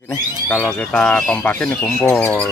Ini kalau kita kompakin nih kumpul.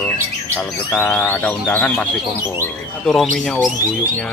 Kalau kita ada undangan pasti kumpul. Satu rominya om guyupnya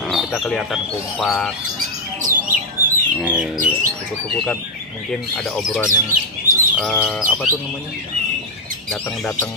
Ah. kita kelihatan kompak. Nih, Syukur-syukur kan mungkin ada obrolan yang eh, apa tuh namanya datang-datang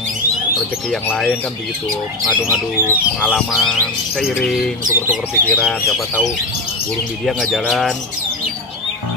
rezeki yang lain kan begitu ngadu-ngadu pengalaman seiring tukar-tukar pikiran siapa tahu burung di dia nggak jalan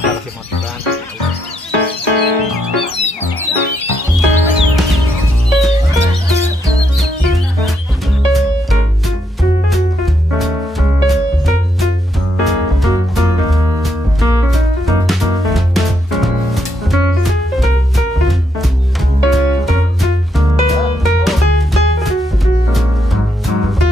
kita kasih masukan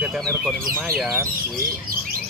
Yang mungkin DTM rekor lumayan kuwi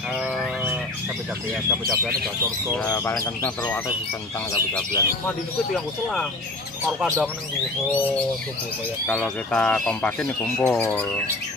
eh capek-capekan capek-capekan gacor kok ya paling kencang terlalu atas tentang gabi-gabian. mah di itu yang selang. Karo kadang nang duho tubuh kayak. Kalau kita kompakin nih kumpul.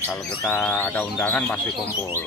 Kalau kita ada undangan pasti kumpul.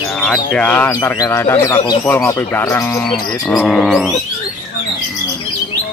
Ya ada, ntar kita ada kita kumpul ngopi bareng gitu.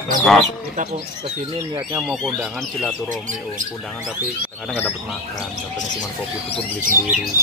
Nah, jadi kita kok ke sini niatnya mau kondangan silaturahmi om kondangan tapi kadang nggak dapat makan. Dapatnya cuma kopi itu pun beli sendiri.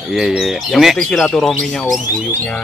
Iya iya. yang Ini penting silaturahminya om guyupnya.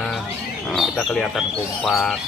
Ah. kita kelihatan kompak.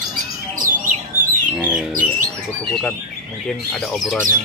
Nih, syukur-syukur kan mungkin ada obrolan yang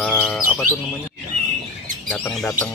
eh, apa tuh namanya? Datang-datang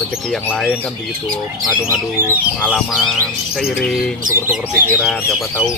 rezeki yang lain kan begitu ngadu-ngadu pengalaman seiring tukar-tukar pikiran. Siapa tahu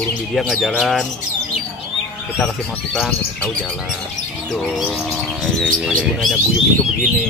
burung di dia nggak jalan kita kasih masukan kita tahu jalan. Itu Oh, iya iya iya. gunanya guyup itu begini.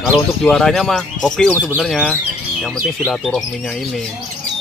Kalau untuk juaranya mah oke um sebenarnya. Yang penting silaturahminya ini.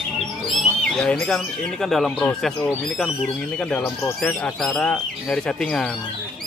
Gitu. ya ini kan ini kan dalam proses om. Ini kan burung ini kan dalam proses acara nyari settingan.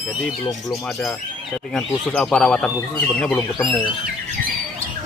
Jadi belum belum ada settingan khusus apa rawatan khusus sebenarnya belum ketemu.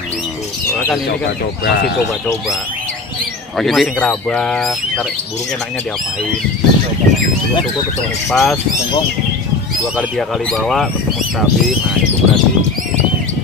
Hmm. Soalnya kan ini kan Coba-coba. masih coba-coba Oh jadi masih ngeraba ntar burung enaknya diapain. Syukur ketemu pas dua kali tiga kali bawa ketemu stabil nah itu berarti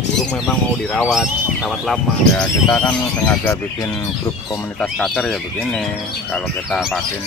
burung memang mau dirawat rawat lama. Ya kita kan sengaja bikin grup komunitas kacer ya begini. Kalau kita pakin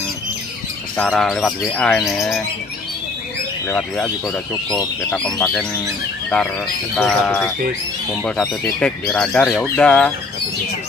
secara lewat WA ini lewat WA juga udah cukup. Kita kompakin ntar kita Kumpul satu titik. kumpul satu titik di radar ya udah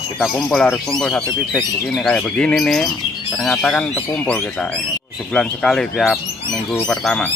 kita kumpul harus kumpul satu titik begini kayak begini nih ternyata kan terkumpul kita ini sebulan sekali tiap minggu pertama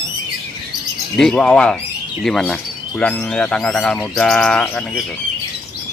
Di minggu awal di mana? bulan ya tanggal-tanggal muda kan gitu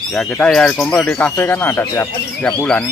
ya kita ya kumpul di kafe kan ada tiap tiap bulan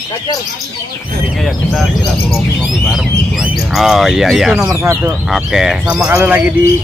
intinya ya kita silaturahmi ngopi bareng gitu aja Oh iya iya. Itu nomor satu. Oke. Sama kalau lagi di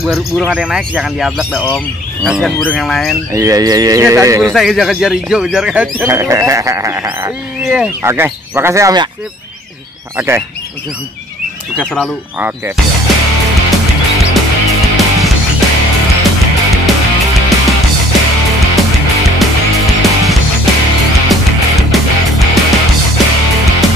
bur- burung ada yang naik jangan diablak dah om. Kasihan Hmm. burung yang lain. Iya iya iya. Iya iya, tadi iya. burung saya kejar-kejar hijau, kejar kacar. Iya. Oke, makasih Om ya. Sip. Oke. sukses selalu Oke. siap.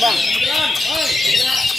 Bang.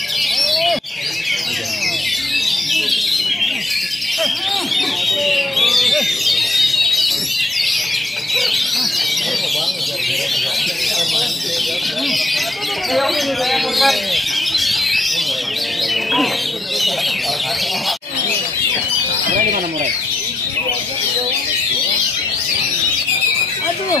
Aduh,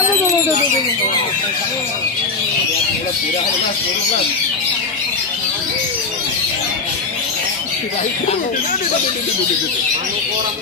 aduh, aduh, aduh, aduh.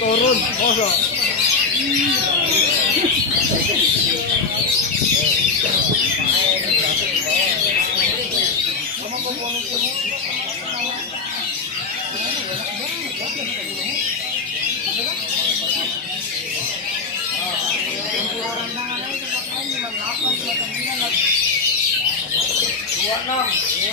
Turun, kosong.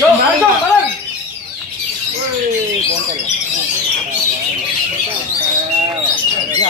Yo, balik, balik. Woi, bontel. Dua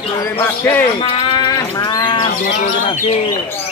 puluh lima K. Aman. Dua puluh lima K.